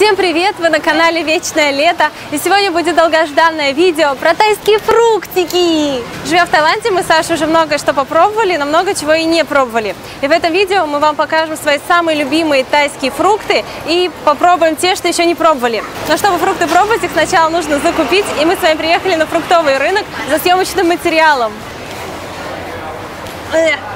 Всем привет! Вы на канале Вечное Лето. И сегодня будет долгожданное видео про тайские фруктики. Живя в Таиланде, мы с Сашей уже многое что попробовали, но много чего и не пробовали. И в этом видео мы вам покажем свои самые любимые тайские фрукты и попробуем те, что еще не пробовали. Но чтобы фрукты пробовать, их сначала нужно закупить. И мы с вами приехали на фруктовый рынок за съемочным материалом.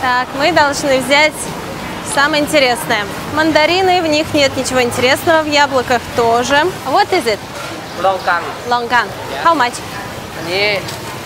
Так, мы должны взять самое интересное. Мандарины, в них нет ничего интересного, в яблоках тоже. What is it? ลองกัน Longan. How much? อันนี้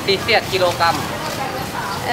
ตีเสียดกิโลกรัม Э,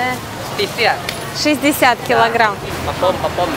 ตีเสียด 60 килограмм. ข้าวต้มข้าวต้ม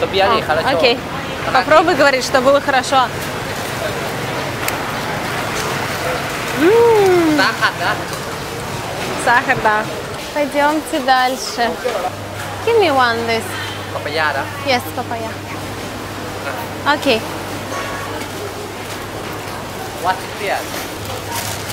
ตัวเบียร์นี่คาราโช Окей. Попробуй говорить, что было хорошо. สาขัดนะ Сахар, да. Пойдемте дальше. Give me one this. Papaya, да? Yes, papaya. Окей. Okay.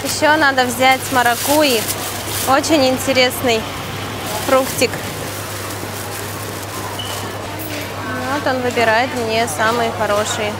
Еще надо взять маракуи. Очень интересный фруктик. Вот он выбирает мне самые хорошие.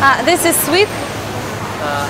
А, this is sweet? Э,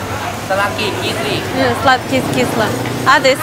сладкий, кислый. Сладкий, кисло. А this?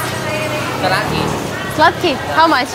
Сладкий. Сладкий? How much?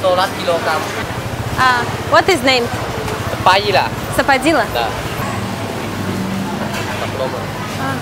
100 килограмм. Uh, what is name? Сападила. Сападила? Да. Ah,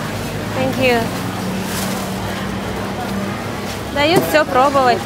thank you. Дают все пробовать.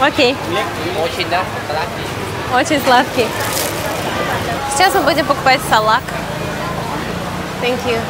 Окей. Okay. Очень, да, сладкий. Очень сладкий. Сейчас мы будем покупать салак. Thank you.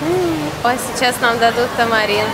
Mm. О, сейчас нам дадут тамарин.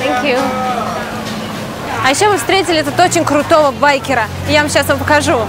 Thank you. А еще мы встретили тут очень крутого байкера. Я вам сейчас вам покажу.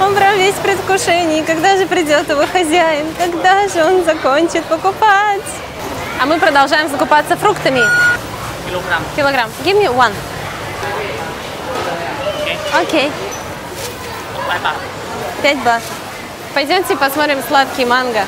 Он прям весь в предвкушении. Когда же придет его хозяин? Когда же он закончит покупать? А мы продолжаем закупаться фруктами. Килограмм. Килограмм. Give me one. Окей. Okay. okay. 5 баксов. Пойдемте посмотрим сладкий манго.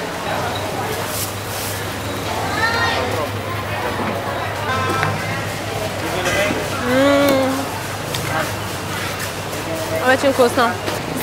Очень вкусно.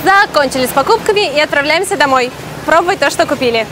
Закончили с покупками и отправляемся домой. Пробовать то, что купили.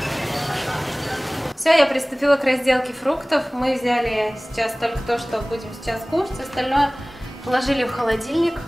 Все, я приступила к разделке фруктов. Мы взяли сейчас только то, что будем сейчас кушать. Остальное положили в холодильник.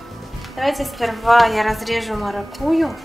Давайте сперва я разрежу маракую.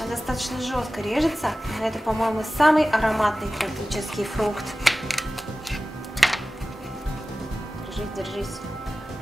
Она достаточно жестко режется, но это, по-моему, самый ароматный тропический фрукт. Держись, держись.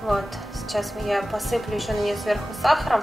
Вот, сейчас я посыплю еще на нее сверху сахаром.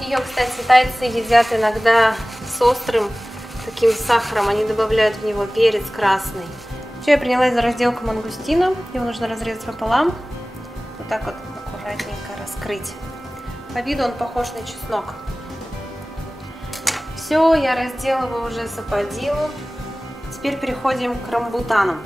Ее, кстати, тайцы едят иногда с острым таким сахаром. Они добавляют в него перец красный. Все, я принялась за разделку мангустина. Его нужно разрезать пополам. Вот так вот аккуратненько раскрыть. По виду он похож на чеснок. Все, я разделываю уже саподилу. Теперь переходим к рамбутанам.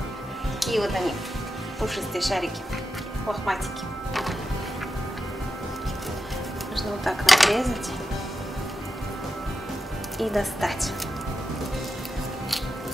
Такие вот они, пушистые шарики, лохматики. Нужно вот так надрезать и достать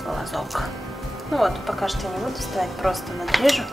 волосок. Ну вот, пока что не буду вставать, просто надрежу.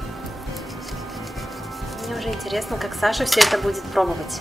Мне уже интересно, как Саша все это будет пробовать.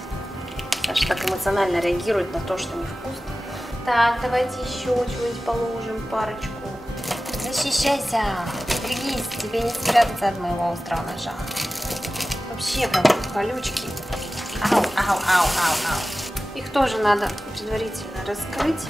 Саша так эмоционально реагирует на то, что невкусно. Так, давайте еще чего-нибудь положим, парочку. Защищайся, берегись, тебе не спрятаться от моего острого ножа. Вообще прям колючки. Ау, ау, ау, ау, ау. Их тоже надо предварительно раскрыть.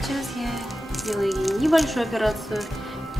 Сейчас я сделаю ей небольшую операцию.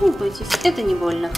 Не бойтесь, это не больно.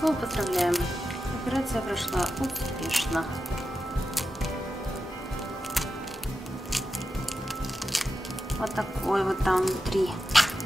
Ну, поздравляем. Операция прошла успешно. Вот такой вот там внутри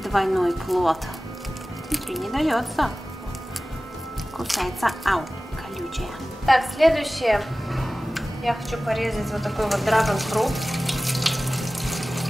двойной плод. Внутри не дается. Кусается. Ау, колючая. Так, следующее. Я хочу порезать вот такой вот драгон фрукт.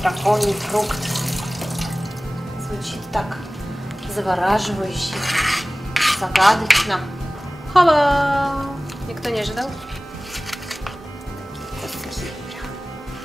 Драконий фрукт. Звучит так завораживающе, загадочно. Хаба! Никто не ожидал?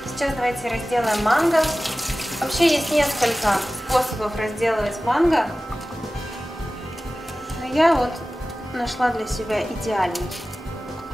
Сейчас давайте разделаем манго. Вообще есть несколько способов разделывать манго. Но я вот нашла для себя идеальный.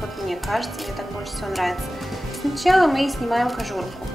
Вот мне кажется, мне так больше всего нравится. Сначала мы снимаем кожурку.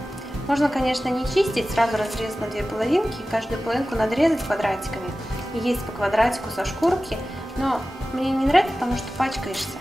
Можно, конечно, не чистить, сразу разрезать на две половинки, и каждую половинку надрезать квадратиками и есть по квадратику со шкурки, но мне не нравится, потому что пачкаешься.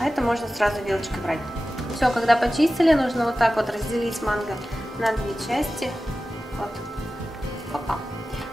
А это можно сразу вилочкой брать. Все, когда почистили, нужно вот так вот разделить манго на две части. Вот. Опа.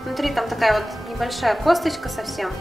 Внутри там такая вот небольшая косточка совсем.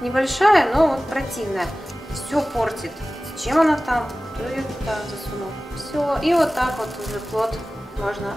Небольшая, но вот противная. Все портит. Зачем она там? Кто ее туда засунул? Все. И вот так вот уже плод можно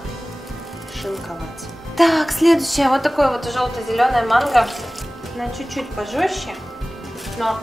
шинковать. Так, следующее. Вот такое вот желто-зеленое манго. Она чуть-чуть пожестче. Но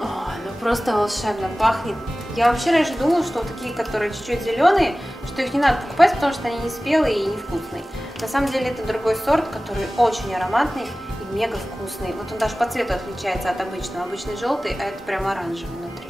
о, ну просто волшебно пахнет. Я вообще раньше думала, что такие, которые чуть-чуть зеленые, что их не надо покупать, потому что они не спелые и невкусные. На самом деле это другой сорт, который очень ароматный и мега вкусный. Вот он даже по цвету отличается от обычного. Обычный желтый, а это прям оранжевый внутри.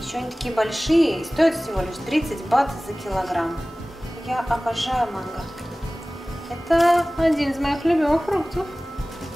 Еще они такие большие и стоят всего лишь 30 бат за килограмм. Я обожаю манго. Это один из моих любимых фруктов.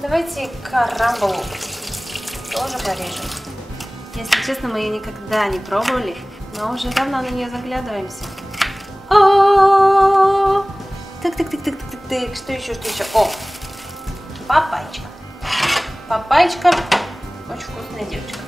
Давайте карамбулу тоже порежем. Если честно, мы ее никогда не пробовали, но уже давно на нее заглядываемся. О, так, так, так, так, так, так, что еще, что еще? О, папайчка. Папайчка, очень вкусная девочка.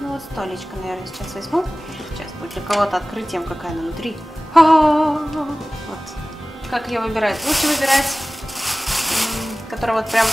Ну вот столечко, наверное, сейчас возьму. Сейчас будет для кого-то открытием, какая она внутри. Вот. Как ее выбирать? Лучше выбирать, которая вот прям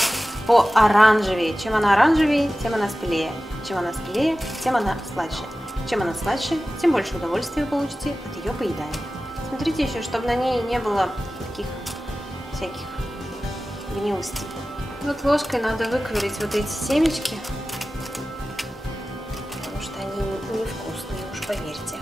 по оранжевее. Чем она оранжевее, тем она спелее. Чем она спелее, тем она сладше. Чем она сладше, тем больше удовольствия вы получите от ее поедания. Смотрите еще, чтобы на ней не было таких всяких гнилостей. Вот ложкой надо выковырять вот эти семечки, потому что они невкусные, уж поверьте.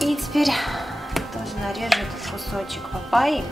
И теперь тоже нарежу этот кусочек папайи.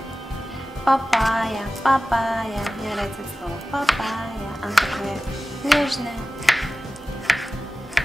Папайя, папайя. Мне нравится это слово. Папайя. Она такая нежная.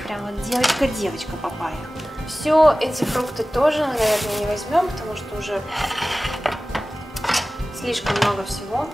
Прям вот девочка-девочка папайя. Все, эти фрукты тоже, наверное, не возьмем, потому что уже слишком много всего.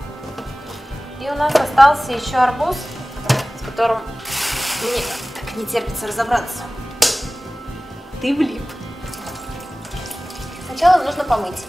И у нас остался еще арбуз, с которым мне так не терпится разобраться. Ты влип. Сначала нужно помыть.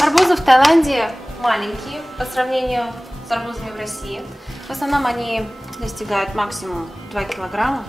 Арбузы в Таиланде маленькие по сравнению с арбузами в России. В основном они достигают максимум 2 килограмма.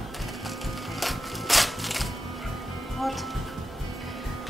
Вот.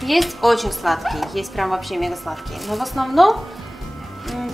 Есть очень сладкие, есть прям вообще мега сладкие. Но в основном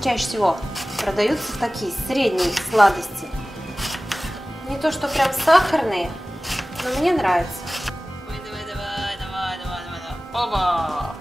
чаще всего продаются такие средние сладости. Не то, что прям сахарные, но мне нравится. Давай, давай, давай, давай, давай, Оба!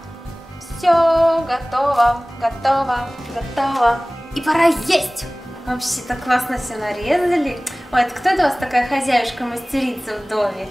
Все, готово, готово, готово. И пора есть! Вообще так классно все нарезали. Ой, это кто это у вас такая хозяюшка-мастерица в доме?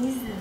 Не знаю.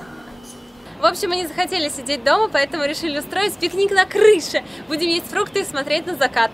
В общем, мы не захотели сидеть дома, поэтому решили устроить пикник на крыше. Будем есть фрукты и смотреть на закат.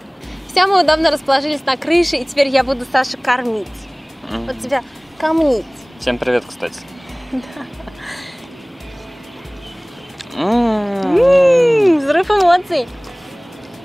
Все мы удобно расположились на крыше, и теперь я буду Сашу кормить. Mm. Вот тебя кормить. Всем привет, кстати. Да. Ммм, взрыв эмоций.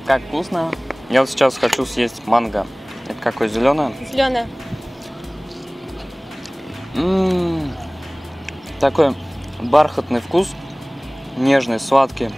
Как вкусно. Я вот сейчас хочу съесть манго. Это какое, зеленое? Зеленое. Ммм, такой бархатный вкус, нежный, сладкий.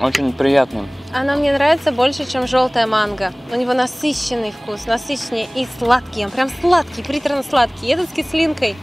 Очень приятный. Оно мне нравится больше, чем желтая манго. У него насыщенный вкус, насыщенный и сладкий. Он прям сладкий, приторно-сладкий. Этот с кислинкой.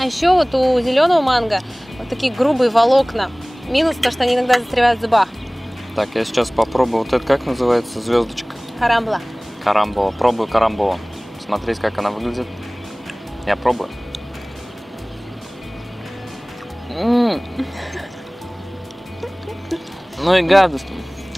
А еще вот у зеленого манго вот такие грубые волокна. Минус то, что они иногда застревают в зубах. Так, я сейчас попробую. Вот это как называется? Звездочка. Карамбла. Карамбола. Пробую карамболу. Смотреть, как она выглядит. Я пробую. Ну и гадость.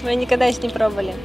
Мы никогда еще не пробовали.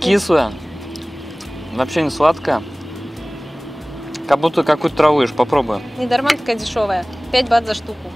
Кислая. Вообще не сладкая. Как будто какую-то траву ешь, попробуй. Не дарма такая дешевая. 5 бат за штуку.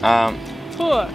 а, Что?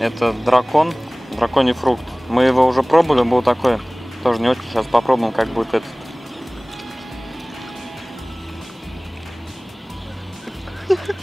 Это дракон, драконий фрукт. Мы его уже пробовали, был такой, тоже не очень. Сейчас попробуем, как будет этот.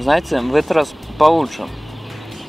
Знаете, в этот раз получше.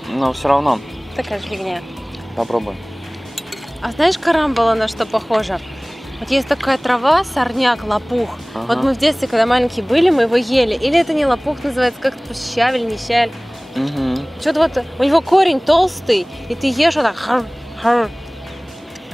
Но все равно Такая же фигня. попробуем. А знаешь, карамбола на что похожа? Вот есть такая трава, сорняк, лопух. Ага. Вот мы в детстве, когда маленькие были, мы его ели. Или это не лопух называется, как-то щавель, не щавель. Мгм. Что-то вот, у него корень толстый, и ты ешь вот так, хар, хар.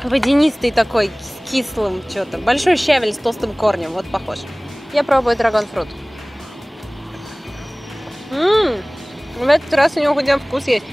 водянистый такой, с кислым что-то. Большой щавель с толстым корнем, вот похож. Я пробую драгонфрут. Ммм, в этот раз у него хотя бы вкус есть.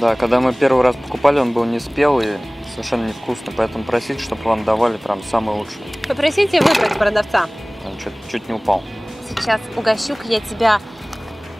Да, когда мы первый раз покупали, он был не спелый, совершенно невкусный, поэтому просите, чтобы вам давали прям самый лучший. Попросите выбрать продавца. Он чуть, чуть не упал. Сейчас угощу-ка я тебя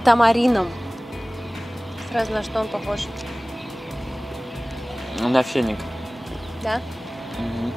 тамарином. Сразу на что он похож, На феник. да? Мгм.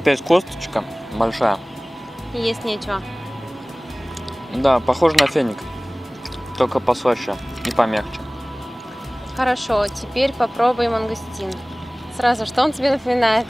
Опять косточка большая. И есть нечего. Да, похож на феник. Только послаще и помягче. Хорошо, теперь попробуем мангустин. Сразу, что он тебе напоминает?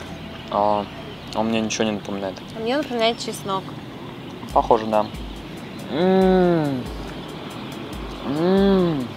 А, он мне ничего не напоминает. А Мне напоминает чеснок. Похоже, да. М. М.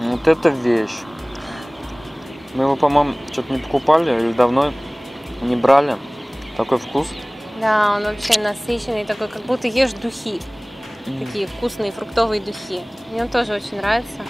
Вот это вещь. Мы его, по-моему, что-то не покупали или давно не брали. Такой вкус. Да, он вообще насыщенный, такой, как будто ешь духи. М. Такие вкусные фруктовые духи. Мне он тоже очень нравится.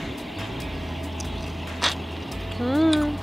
М,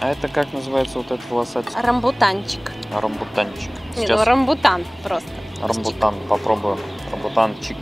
А это как называется вот этот волосатик? Рамбутанчик. Рамбутанчик. Не, Сейчас ну рамбутан просто. рамбутан попробую. Рамбутанчик.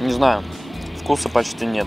Не знаю, вкуса почти нет.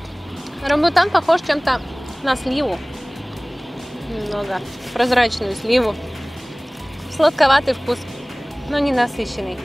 Рамбутан похож чем-то на сливу. Немного. Прозрачную сливу. Сладковатый вкус, но не насыщенный.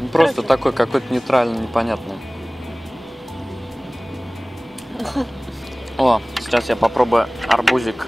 Ну, Просто Короче. такой какой-то нейтральный, непонятный. О, сейчас я попробую арбузик.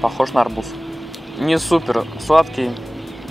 Похож на арбуз. Не супер сладкий,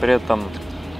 при этом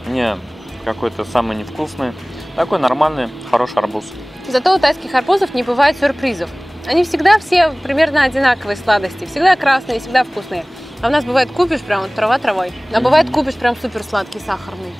не какой-то самый невкусный. Такой нормальный, хороший арбуз. Зато у тайских арбузов не бывает сюрпризов. Они всегда все примерно одинаковые сладости. Всегда красные, всегда вкусные. А у нас бывает купишь прям вот трава травой. А бывает купишь прям супер сладкий, сахарный.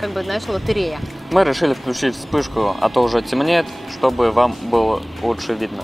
Как бы, знаешь, лотерея. Мы решили включить вспышку, а то уже темнеет, чтобы вам было лучше видно.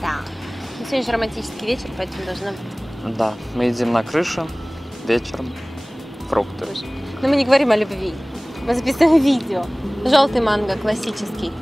Да. Ну, Сегодня же романтический вечер, поэтому должна быть. Да, мы едем на крыше вечером фрукты. Но мы не говорим о любви. Мы записываем видео. Желтый манго, классический.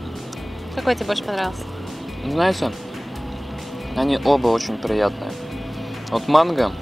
Какой тебе больше понравился? Знаете, они оба очень приятные. Вот манго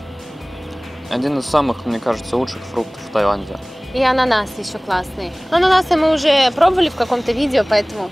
один из самых, мне кажется, лучших фруктов в Таиланде. И ананас еще классный. Ананасы мы уже пробовали в каком-то видео, поэтому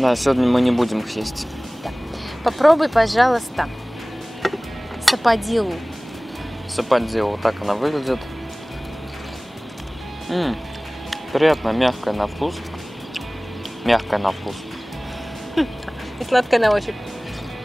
Да, сегодня мы не будем их есть. попробуй, пожалуйста, саподилу. Сападзио, вот так она выглядит. М, приятно, мягкая на вкус. Мягкая на вкус. И сладкая на ощупь.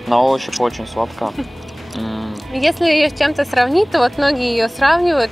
На ощупь очень сладко. М, Если ее с чем-то сравнить, то вот многие ее сравнивают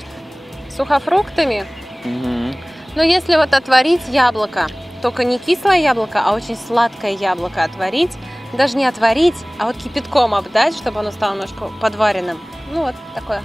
с сухофруктами. мгм. Но если вот отварить яблоко, только не кислое яблоко, а очень сладкое яблоко отварить, даже не отварить, а вот кипятком обдать, чтобы оно стало немножко подваренным. Ну вот такое.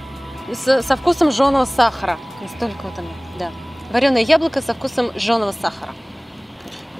С- со вкусом жженого сахара. Настолько вот оно, да. Вареное яблоко со вкусом жженого сахара.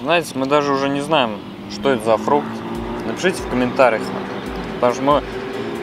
Знаете, мы даже уже не знаем, что это за фрукт. Напишите в комментариях. Потому что мы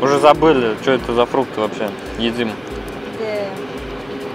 уже забыли, что это за фрукты вообще едим.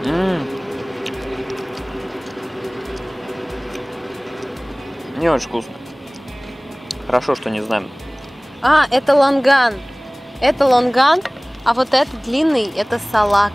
М. Не очень вкусно. Хорошо, что не знаем. А, это лонган. Это лонган, а вот этот длинный, это салак.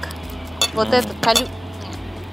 Вот М. этот колю-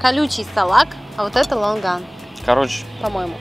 колючий салак, а вот это лонган, Короче, по-моему.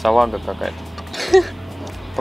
салага какая-то.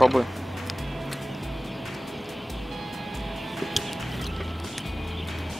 Пробуй.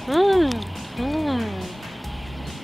М, м.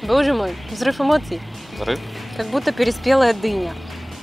Боже мой, взрыв эмоций. Взрыв. Как будто переспелая дыня.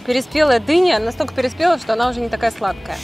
Переспелая дыня настолько переспела, что она уже не такая сладкая.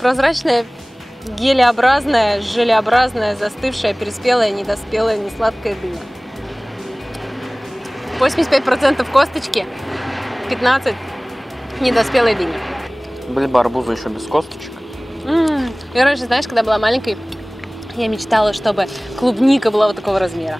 Прозрачная, гелеобразная, желеобразная, застывшая, переспелая, недоспелая, несладкая дыня. 85% косточки, 15% недоспелая дыня. Были бы арбузы еще без косточек. М, Я раньше, знаешь, когда была маленькой, я мечтала, чтобы клубника была вот такого размера,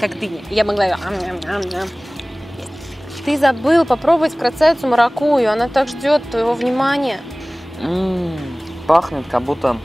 как дыня. Я могла ее... Ты забыл попробовать крацицу маракую, она так ждет твоего внимания. М, Пахнет, как будто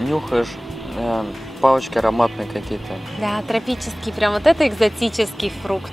нюхаешь э, палочки ароматные какие-то. Да, тропический, прям вот это экзотический фрукт.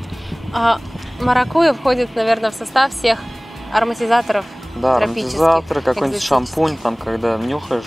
А маракуйя входит, наверное, в состав всех ароматизаторов. Да, ароматизатор, какой-нибудь шампунь, там, когда нюхаешь,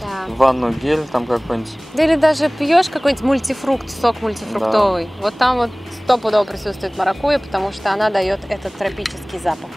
Да. ванну гель там какой-нибудь. Да или даже пьешь какой-нибудь мультифрукт, сок мультифруктовый. Вот там вот стопудово присутствует маракуйя, потому что она дает этот тропический запах.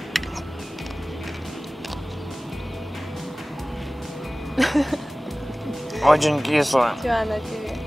Очень кисло. Что она тебе?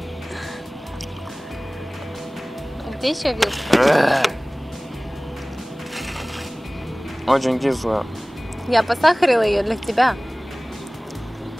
А Где еще вилка? Очень кисло. Я посахарила ее для тебя.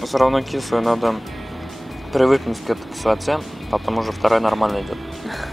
Но все равно кислое, надо привыкнуть к этой кислоте, потом уже вторая нормально идет.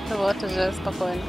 Вот уже спокойно.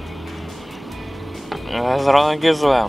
Все равно кислое.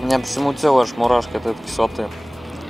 У меня всему тело аж мурашки от этой кислоты.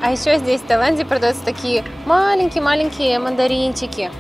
А еще здесь в Таиланде продаются такие маленькие-маленькие мандаринчики.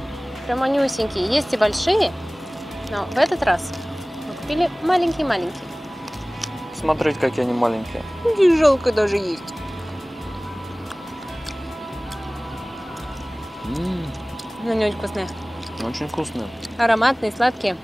Прям манюсенькие. Есть и большие, но в этот раз мы купили маленькие-маленькие. Смотреть, какие они маленькие. И жалко даже есть. М, Но не очень вкусные. Очень вкусные. Ароматные, сладкие.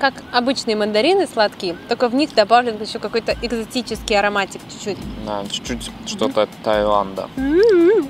Как обычные мандарины сладкие, только в них добавлен еще какой-то экзотический ароматик чуть-чуть. Да, чуть-чуть что-то от Таиланда. М-м-м.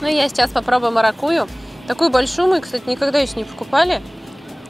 Ну, я сейчас попробую маракую. Такую большую мы, кстати, никогда еще не покупали.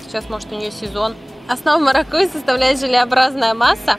Сейчас, может, у нее сезон. Основу маракуйи составляет желеобразная масса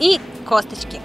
и косточки.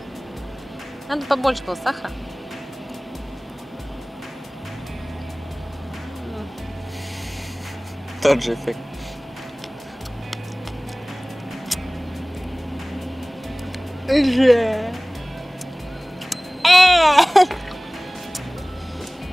Надо побольше было сахара. Тот же эффект.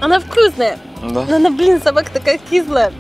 Она вкусная, Да. но она, блин, собака такая кислая.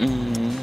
М,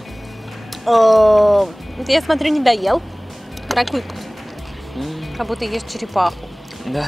О, это я смотрю, не доел. Маракуйю, м, как будто ешь черепаху. Да.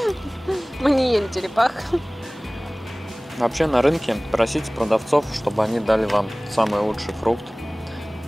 Мы не ели черепах. Вообще на рынке просите продавцов, чтобы они дали вам самый лучший фрукт.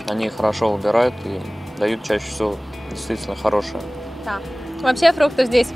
Они хорошо выбирают и дают чаще всего действительно хорошее. Да. Вообще фруктов здесь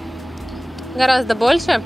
гораздо больше,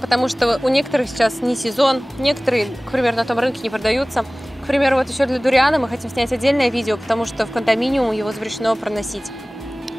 потому что у некоторых сейчас не сезон, некоторые, к примеру, на том рынке не продаются. К примеру, вот еще для дуриана мы хотим снять отдельное видео, потому что в кондоминиум его запрещено проносить.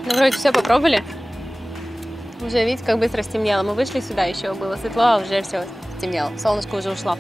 Ну, вроде все попробовали. Уже, видите, как быстро стемнело. Мы вышли сюда, еще было светло, а уже все стемнело. Солнышко уже ушло.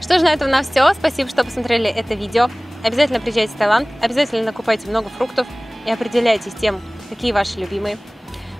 Что ж, на этом у нас все. Спасибо, что посмотрели это видео. Обязательно приезжайте в Таиланд, обязательно накупайте много фруктов и определяйтесь тем, какие ваши любимые.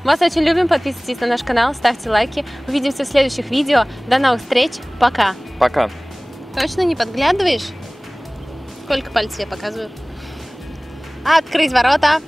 Мы вас очень любим, подписывайтесь на наш канал, ставьте лайки. Увидимся в следующих видео. До новых встреч, пока! Пока. Точно не подглядываешь? Сколько пальцев я показываю? Открыть ворота!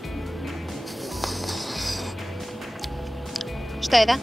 Что это?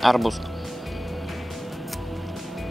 Арбуз.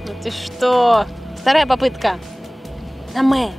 Ну ты что? Вторая попытка. Аме.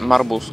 Марбуз.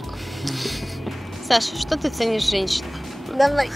Саша, что ты ценишь в женщинах? Давай.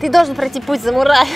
Ты должен пройти путь самурая.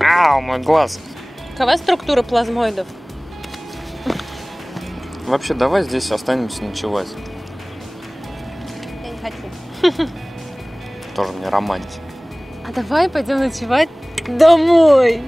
Ау, мой глаз. Какова структура плазмоидов? Вообще, давай здесь останемся ночевать. Я не хочу. Тоже мне романтик. А давай пойдем ночевать домой.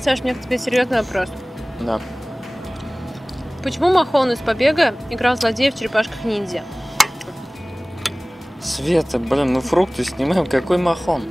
Саш, у меня к тебе серьезный вопрос. Да. Почему Махон из Побега играл злодея в черепашках ниндзя? Света, блин, мы фрукты снимаем. Какой махон?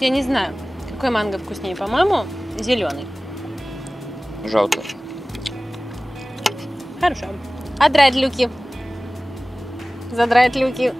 Я не знаю, какой манго вкуснее. По-моему, зеленый. Жалко. Хорошо. Отдрать люки. Задрать люки.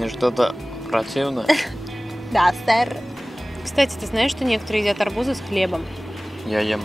И что-то противное. Да, сэр. Кстати, ты знаешь, что некоторые едят арбузы с хлебом? Я ем.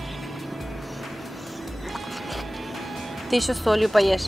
Ты еще солью поешь.